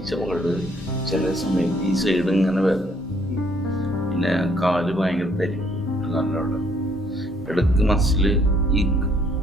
പാട് ചില സമയത്ത് ഈ സൈഡ് ഇങ്ങനെ വരും. പിന്നെ കാൽ ഭയങ്കര തരിക്കും നല്ലോണം ഇടയ്ക്ക് മസിൽ ഈ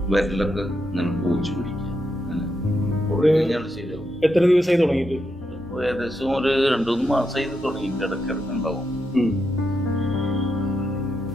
വിരലൊക്കെ ഇങ്ങനെ പൂച്ചു പിടിക്കുക അങ്ങനെ ഒരു- കഴിഞ്ഞാൽ ശരിയാവും. എത്ര ദിവസമായി തുടങ്ങിയിട്ട്? ഇപ്പൊ ഏകദേശം ഒരു രണ്ടു മൂന്ന് മാസം ഇത് തുടങ്ങിയിട്ട് ഇടയ്ക്കിടയ്ക്ക് ഉണ്ടാവും.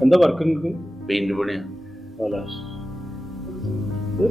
എന്താ വർക്ക് നിങ്ങൾക്ക് പെയിന്റ് പണിയാണ്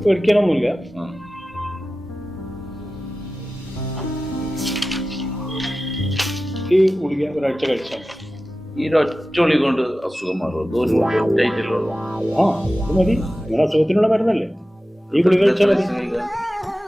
പേടിക്കാനൊന്നുമില്ല. ഈ ഗുളിക ഒരാഴ്ച കഴിച്ചാൽ ഈ ഒറ്റ ഉള്ളി കൊണ്ട് അസുഖം മാറും അത് ഒരു ഒറ്റയിട്ടില്ലുള്ളൂ ആ അത് മതി. നിങ്ങളുടെ അസുഖത്തിനുള്ള മരുന്നല്ലേ. ഈ ഗുളിക കഴിച്ചാൽ മതി.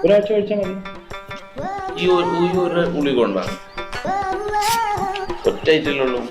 ഒരാഴ്ച കഴിച്ചാൽ മതി. ഈ ഒരു ഈ ഒരു ഉള്ളി കൊണ്ടാണ് ഒറ്റയിട്ടില്ലുള്ളൂ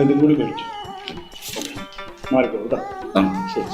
ഇതും കൂടി കഴിച്ചു.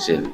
ശരി.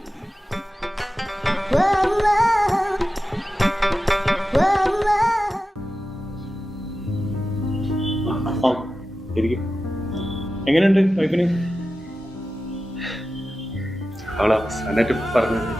എങ്ങനെയുണ്ട് വൈഫിന്? അവൾ അവസാനമായിട്ട് പറഞ്ഞത്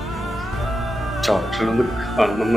ഡോക്ടറൊന്ന് കാണണം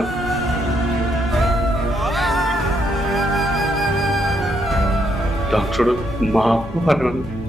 ഡോക്ടറോട് മാപ്പ് പറയണം.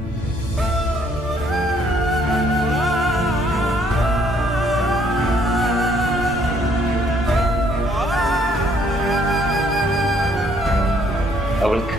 അവൾക്ക്.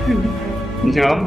ഞാൻ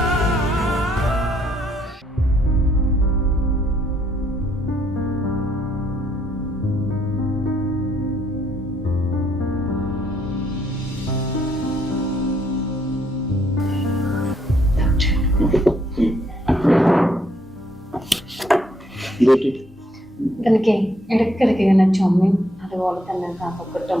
എനിക്ക് ഇടയ്ക്കിടയ്ക്ക് ഇങ്ങനെ ചുമയും അതുപോലെ തന്നെ കഫക്കെട്ടും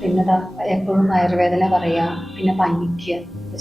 പിന്നെ എപ്പോഴും വയറുവേദന പറയാ പിന്നെ പനിക്കുക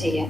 ചെയ്യാം.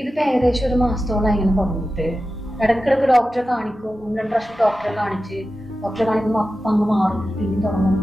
ഇതിപ്പോ ഏകദേശം ഒരു മാസത്തോളം ഇങ്ങനെ തുടങ്ങിയിട്ട്. ഇടക്കിടക്ക് ഡോക്ടറെ കാണിക്കും ഒന്ന് രണ്ട് പ്രാവശ്യം ഡോക്ടറെ കാണിച്ച് ഡോക്ടറെ കാണിക്കുമ്പോൾ അപ്പം അങ്ങ് മാറും പിന്നെ തുടങ്ങും.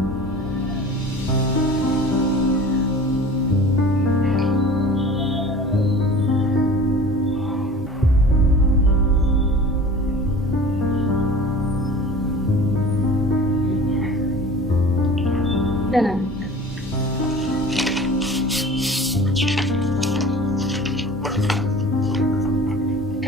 ഇതാണ്.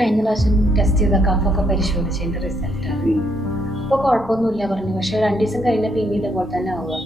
കഴിഞ്ഞ പ്രാവശ്യം ടെസ്റ്റ് ചെയ്ത കഫൊക്കെ പരിശോധിച്ചതിന്റെ റിസൾട്ട് അപ്പൊ കുഴപ്പമൊന്നുമില്ല പറഞ്ഞു. പക്ഷെ രണ്ടു ദിവസം കഴിഞ്ഞ പിന്നെ ഇതേപോലെ തന്നെ ആവുക.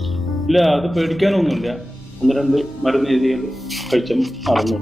ഇല്ല അത് പേടിക്കാനൊന്നുമില്ല. ഒന്ന് രണ്ട് മരുന്ന് എഴുതിയാൽ കഴിച്ചും മറന്നു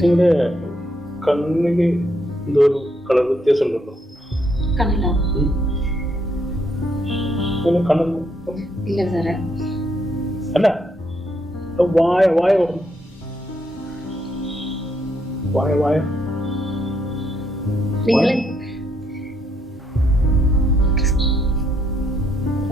നിങ്ങളുടെ കണ്ണിന് എന്തോ ഒരു കളർ വ്യത്യാസം ഉണ്ടല്ലോ ഇല്ല സാറേ. അല്ല വായ വായ പറഞ്ഞു വായ വായ.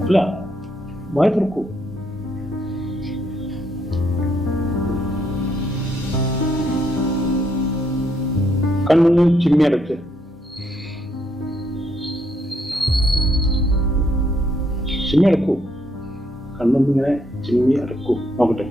അല്ല വായ തുറക്കൂ. കണ്ണൊന്ന് ചിമ്മിയടച്ച് ചിമ്മി അടക്കൂ. കണ്ണൊന്ന് ഇങ്ങനെ ചിമ്മി അടക്കൂ. നോക്കട്ടെ.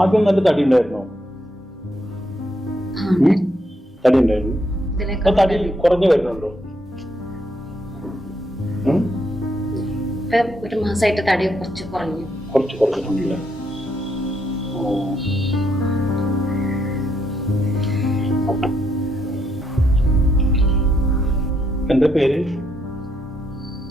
ആദ്യം നല്ല തടി ഉണ്ടായിരുന്നോ? തടി ഉണ്ടായിരുന്നു. അപ്പൊ തടി കുറഞ്ഞു വരുന്നുണ്ടോ? ഇപ്പൊ ഒരു മാസമായിട്ട് തടി കുറച്ച് കുറഞ്ഞു. കുറച്ച് കുറഞ്ഞിട്ടുണ്ടല്ലേ. എന്താ പേര്?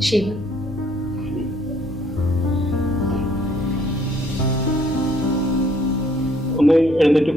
ശിവ. ഒന്ന് എഴുന്നേറ്റ്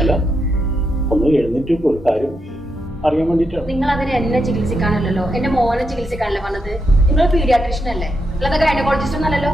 അല്ല ഒന്ന് എഴുന്നേറ്റ് പോ ഒരു കാര്യം അറിയാൻ വേണ്ടിട്ടാണ് നിങ്ങൾ അതിന് എന്നെ ചികിത്സിക്കാനല്ലോ എന്റെ മോനെ ചികിത്സിക്കാനല്ലേ പറഞ്ഞത് നിങ്ങൾ പീഡിയാട്രീഷ്യൻ അല്ലേ? അല്ലാതെ ഗൈനക്കോളജിസ്റ്റ് ഒന്നല്ലല്ലോ?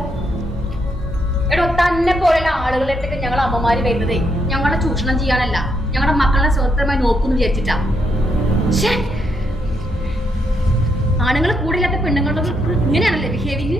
എടോ തന്നെ പോലെയുള്ള ആളുകളെടുത്തേക്ക് ഞങ്ങൾ അമ്മമാര് വരുന്നതേ ഞങ്ങളെ ചൂഷണം ചെയ്യാനല്ല ഞങ്ങളുടെ മക്കളെ സ്വതന്ത്രമായി നോക്കുന്നു വിചാരിച്ചിട്ടാ. ആണുങ്ങൾ കൂടില്ലാത്ത പെണ്ണുങ്ങളുടെ ഇങ്ങനെയാണല്ലേ ബിഹേവിങ്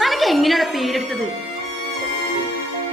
തനിക്ക് എങ്ങനെയാണ് പേരെടുത്തത്?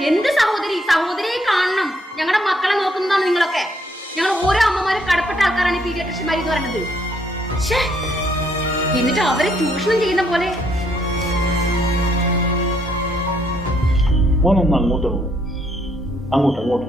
എന്ത് സഹോദരി? സഹോദരിയെ കാണണം. ഞങ്ങളുടെ മക്കളെ നോക്കുന്നതാണ് നിങ്ങളൊക്കെ. ഞങ്ങൾ ഓരോ അമ്മമാരും കടപ്പെട്ട ആൾക്കാരാണ് പീഡിയാട്രിഷ്യന്മാർ എന്ന് പറയുന്നത്. എന്നിട്ട് അവരെ ചൂഷണം ചെയ്യുന്ന പോലെ മോനൊന്ന് അങ്ങോട്ട് പോകും അങ്ങോട്ട് അങ്ങോട്ട്.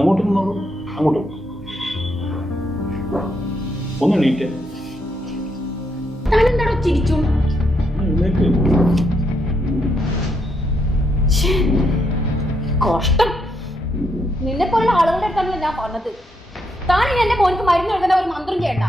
അങ്ങോട്ട് നിന്നോളൂ അങ്ങോട്ട്. ഒന്ന് എണീറ്റ്. ചിരിച്ചു. കഷ്ടം. നിന്നെ പോലുള്ള ആളുകളുടെ അടുത്താണല്ലോ ഞാൻ പറഞ്ഞത്. താൻ ഇനി എന്റെ മോനിക്ക് മരുന്ന് എഴുതുന്ന ഒരു മന്ത്രം ചെയ്യണ്ട.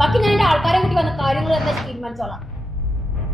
ബാക്കി ഞാൻ എന്റെ ആൾക്കാരെ കൂട്ടി വന്ന കാര്യങ്ങൾ എന്താ തീരുമാനിച്ചോളാം.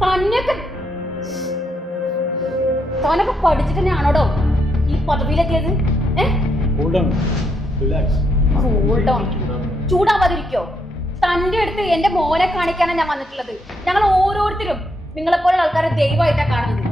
തന്നെയൊക്കെ താനൊക്കെ പഠിച്ചിട്ട് തന്നെയാണോടോ ഈ പദവിയിലെത്തിയത്. ചൂടാവാതിരിക്കോ? തന്റെ അടുത്ത് എന്റെ മോനെ കാണിക്കാനാണ് ഞാൻ വന്നിട്ടുള്ളത്. ഞങ്ങൾ ഓരോരുത്തരും നിങ്ങളെ പോലുള്ള ആൾക്കാരെ ദൈവമായിട്ടാണ് കാണുന്നത്.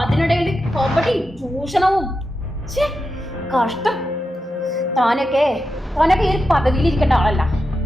അതിനിടയിൽ കബഡി ചൂഷണവും കഷ്ടം. താനൊക്കെ താനൊക്കെ ഈ ഒരു പദവിയിൽ ഇരിക്കേണ്ട ആളല്ല.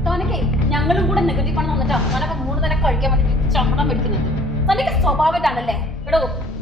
താനൊക്കെ ഞങ്ങളും കൂടെ നികുതി പണം വന്നിട്ടാ താനൊക്കെ മൂന്ന് തരം കഴിക്കാൻ വേണ്ടി ശമ്പളം മേടിക്കുന്നത്. തനിക്ക് സ്വഭാവം ഇതാണല്ലേ? എടോ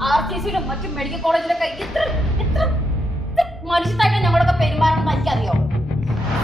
ആർ സി സിയിലും മറ്റു മെഡിക്കൽ കോളേജിലൊക്കെ ഇത്ര ഇത്ര മനുഷ്യത്തായിട്ട് ഞങ്ങളൊക്കെ പെരുമാറണം എനിക്കറിയോ?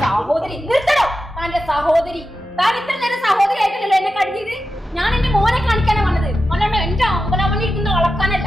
സഹോദരി നിർത്തടോ. താന്റെ സഹോദരി. താൻ ഇത്ര നേരം സഹോദരി ആയിട്ടല്ലോ എന്നെ കഴിഞ്ഞത് ഞാൻ എന്റെ മോനെ കാണിക്കാനാണ് വന്നത്. അല്ലാണ്ട് എന്റെ അമ്പലമണി ഇരിക്കുന്ന അളക്കാനല്ല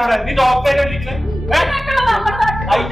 അവിടെ നീ ഡോക്ടറെ വിളിക്കുന്നത് ഇതിനൊക്കെയുള്ള നമ്മുടെ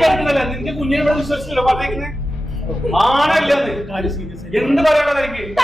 വന്നതല്ലേ നിന്റെ കുഞ്ഞിനെ ഇവിടെ വിശ്വസിച്ചല്ലോ പറഞ്ഞേക്കുന്നത് ആണല്ലേ അത്? കാര്യം serious ആയി. എന്ത് പറയാനുള്ളത് എനിക്ക്? എന്താ.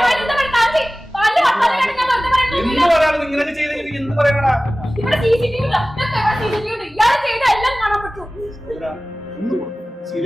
പറയാനുള്ളത് ഇങ്ങനെയൊക്കെ ചെയ്തെങ്കിൽ എന്ത് പറയണടാ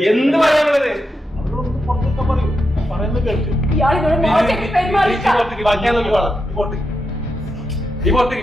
എന്ത് പറയാനുള്ളത് പറയുന്നത് കേൾക്ക്.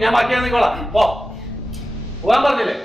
ഞാൻ CCTV നിക്കോളാം പോ. എല്ലാം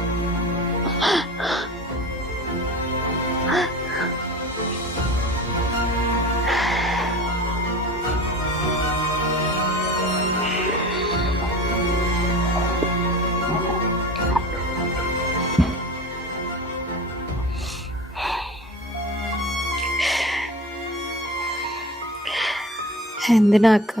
എന്തിനാക്ക?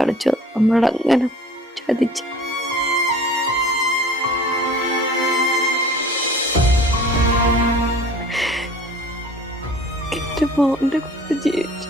പഠിച്ചു നമ്മളങ്ങനെ ചതിച്ചു. എന്റെ ജീവിച്ചു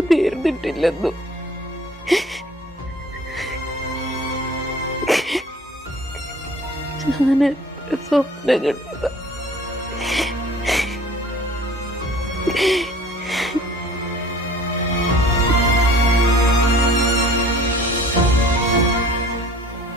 തീർന്നിട്ടില്ലെന്നു. ഞാൻ സ്വപ്നം കണ്ടതാ.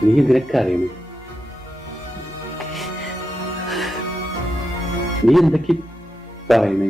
നീ ഇതിനൊക്കെ അറിയണം നീ എന്തൊക്കെ പറയണേ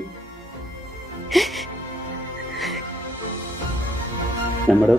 നമ്മുടെ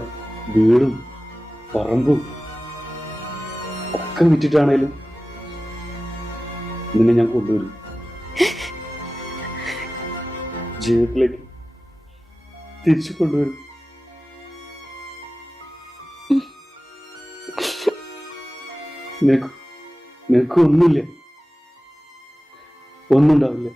വീടും പറമ്പും ഒക്കെ വിറ്റിട്ടാണേലും നിന്നെ ഞാൻ കൊണ്ടുവരും. ജീവിതത്തിലേക്ക് തിരിച്ചു കൊണ്ടുവരും. നിനക്ക് നിനക്ക് ഒന്നുമില്ല. ഒന്നും ഉണ്ടാവില്ല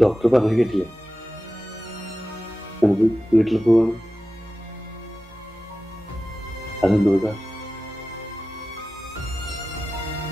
ഡോക്ടർ പറഞ്ഞു കേട്ടില്ലേ. നമുക്ക് വീട്ടിൽ പോവാണ്. അതെന്തോ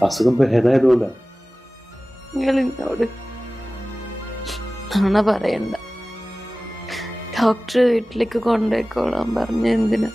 അസുഖം ഭേദായതുകൊണ്ടാണ് പറയണ്ട. ഡോക്ടർ വീട്ടിലേക്ക് കൊണ്ടുപോയിക്കോളാൻ പറഞ്ഞ എന്തിനാ?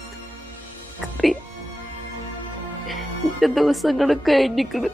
ദിവസങ്ങൾ കഴിഞ്ഞിക്കണ്.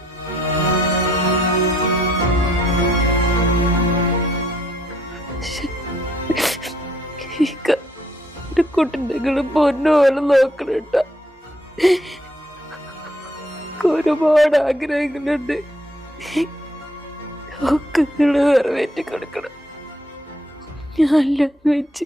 കുട്ടികൾ പൊന്നു നോക്കണട്ട ഒരുപാട് ആഗ്രഹങ്ങളുണ്ട്. ഒക്കെ നിറവേറ്റി കൊടുക്കണം. ഞാൻ വെച്ച്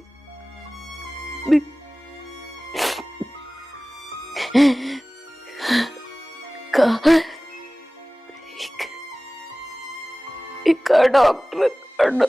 ഡോക്ടർ കണ്ടു.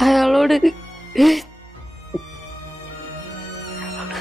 അയാളോട്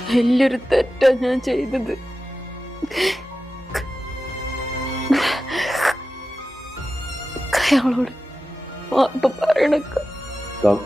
വലിയൊരു തെറ്റാ ഞാൻ ചെയ്തത്. അയാളോട് പറയണക്ക ഡോക്-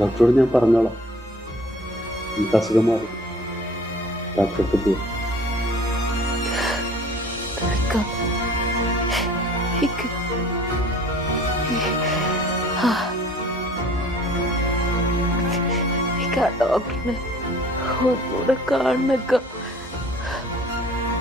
ഡോക്ടറോട് ഞാൻ പറഞ്ഞോളാം. അസുഖം മാറി. ഡോക്ടർക്ക് ഡോക്ടറിനെ ഒന്നുകൂടെ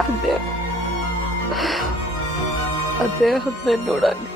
അദ്ദേഹം അദ്ദേഹം എന്നോട് പറഞ്ഞു.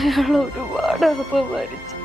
അയാൾ ഒരുപാട് അപമാനിച്ചു.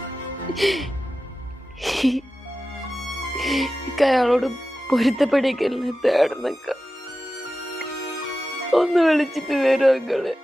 എനിക്ക് അയാളോട് പൊരുത്തപ്പെടിക്കല്ലേ തേടുന്നക്ക ഒന്ന് വിളിച്ചിട്ട് വരും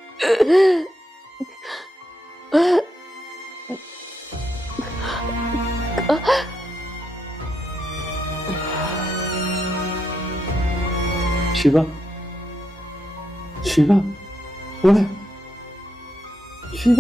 ശിവ. ശിവ. ശിവ.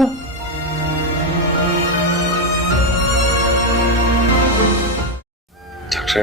പക്ഷേ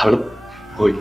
അവള് പോയി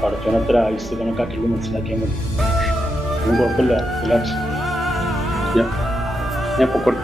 പഠിച്ചോനത്ര ആയുസ് കണക്കാക്കിയിട്ട് മനസ്സിലാക്കിയാൽ മതി ഒന്നും കുഴപ്പമില്ല റിലാക്സ് ഞാൻ ഞാൻ പൊക്കോട്ടെ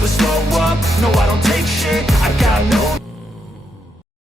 Don't slow up, no I don't take shit. I got no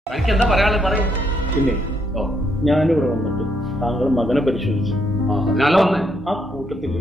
എനിക്ക് എന്താ പറയാനുള്ളത്? പറയും. പിന്നെ ഓ ഞാനിവിടെ വന്നിട്ട് താങ്കൾ മകനെ പരിശോധിച്ചു. ആ അതിനാല വന്നേ? ആ കൂട്ടത്തിൽ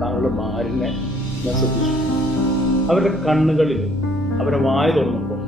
താങ്കളുടെ ഭാര്യനെ ഞാൻ ശ്രദ്ധിച്ചു. അവരുടെ കണ്ണുകളിൽ അവരുടെ വായ തുറന്നപ്പോൾ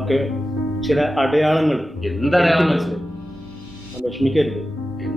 ഒക്കെ ചില അടയാളങ്ങൾ എന്തടയാളം വിഷമിക്കരുത്.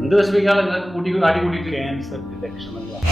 എന്ത് വിഷമിക്കാതെ കൂട്ടി കാട്ടി കൂട്ടിയിട്ട്? ക്യാൻസറിന്റെ ലക്ഷണങ്ങളാണ്.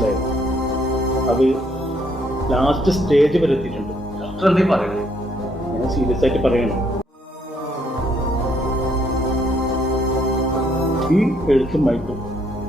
മനസ്സിലായോ അത് ലാസ്റ്റ് സ്റ്റേജ് വരെ എത്തിയിട്ടുണ്ട്. ഞാൻ സീരിയസ് ആയിട്ട് പറയണം. ഈ എഴുത്തും മയക്കും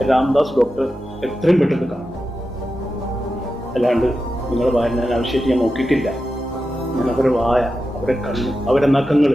രാംദാസ് ഡോക്ടർ എത്രയും പെട്ടെന്ന് കാണും. അല്ലാണ്ട് നിങ്ങൾ വായന ആവശ്യമായിട്ട് ഞാൻ നോക്കിയിട്ടില്ല. ഞാൻ അവരുടെ വായ അവരുടെ കണ്ണ് അവരുടെ നഖങ്ങൾ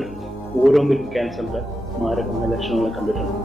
ഓരോന്നിലും ക്യാൻസറിന്റെ മാരകമായ ലക്ഷണങ്ങളെ കണ്ടിട്ടുണ്ട്.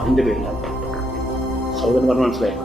അതിന്റെ പേരിലാണ്. സൗദൻ പറഞ്ഞ മനസ്സിലായി?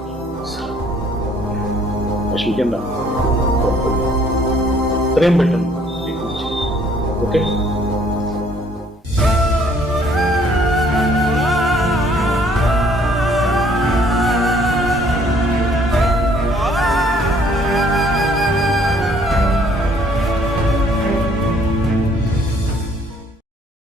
വിഷമിക്കണ്ട ഇത്രയും പെട്ടെന്ന്. ഓക്കെ?